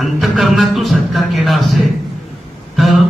अंतकरणातून सत्कार केला असेल तर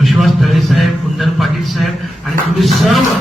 विश्वास तळे साहेब कुंदन पाटील साहेब आणि तुम्ही सर्व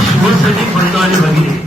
शिवसैनिक बंधू आणि भगिनी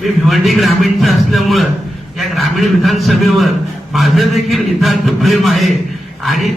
मी भिवंडी ग्रामीणचा असल्यामुळं या ग्रामीण विधानसभेवर माझं देखील नितांत प्रेम आहे आणि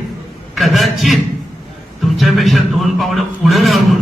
कदाचित तुमच्यापेक्षा दोन पावलं पुढे राहून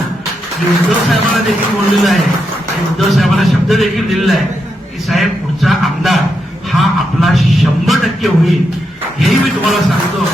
मी उद्धव साहेबांना देखील बोललेलं आहे आणि उद्धव साहेबांना शब्द देखील दिलेला आहे की साहेब पुढचा आमदार हा आपला होईल हेही मी तुम्हाला सांगतो.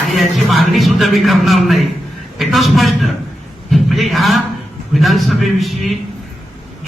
आणि याची मागणी सुद्धा मी करणार नाही. एकदम स्पष्ट. म्हणजे ह्या विधानसभेविषयी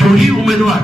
जोही उमेदवार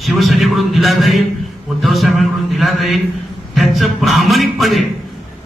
शिवसेनेकडून दिला जाईल उद्धव साहेबांकडून दिला जाईल त्याचं प्रामाणिकपणे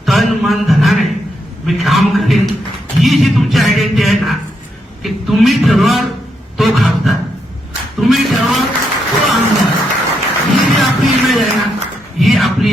तन मन धनाने मी काम करेन. ही जी तुमची आयडेंटिटी आहे ना की तुम्ही ठरवाल तो खासदार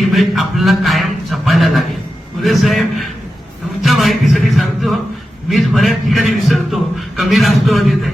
इमेज आपल्याला कायम जपायला लागेल. पुरे साहेब तुमच्या माहितीसाठी सांगतो मीच बऱ्याच ठिकाणी विसरतो कमी राष्ट्रवादीत आहे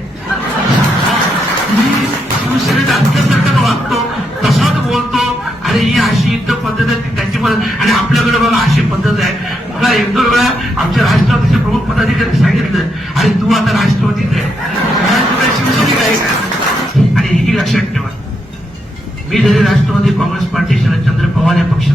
मी शिवसेनेत असल्यासारखंच वागतो तसाच बोलतो आणि ही अशी युद्ध पद्धत आहे त्याची पद्धत आणि आपल्याकडे बघा अशी पद्धत आहे. मला एक दोन वेळा आमच्या राष्ट्रवादीचे प्रमुख पदाधिकारी सांगितलं आणि तू आता राष्ट्रवादीत आहे. शिवसैनिक आहे. का आणि हेही लक्षात ठेवा. मी जरी राष्ट्रवादी काँग्रेस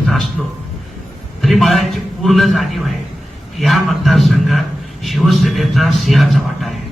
पवार या असलो तरी मला याची पूर्ण जाणीव आहे की या मतदारसंघात शिवसेनेचा सिंहाचा वाटा आहे.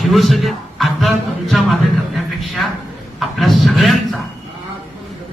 शिवसेनेत आता तुमचा माझ्या करण्यापेक्षा आपल्या सगळ्यांचा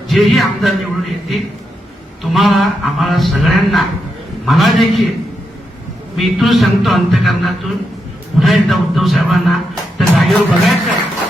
जेही आमदार निवडून येतील तुम्हाला आम्हाला सगळ्यांना मला देखील मी इथून सांगतो अंतकरणातून पुन्हा एकदा उद्धव साहेबांना त्या जागेवर बघायचं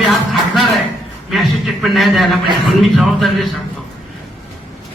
मी आज खासदार आहे. मी अशी स्टेटमेंट नाही द्यायला पाहिजे. पण मी जबाबदारीने सांगतो.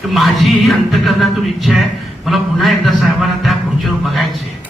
की माझी ही अंतकरणातून इच्छा आहे. मला पुन्हा एकदा साहेबांना त्या खुर्चीवर बघायचे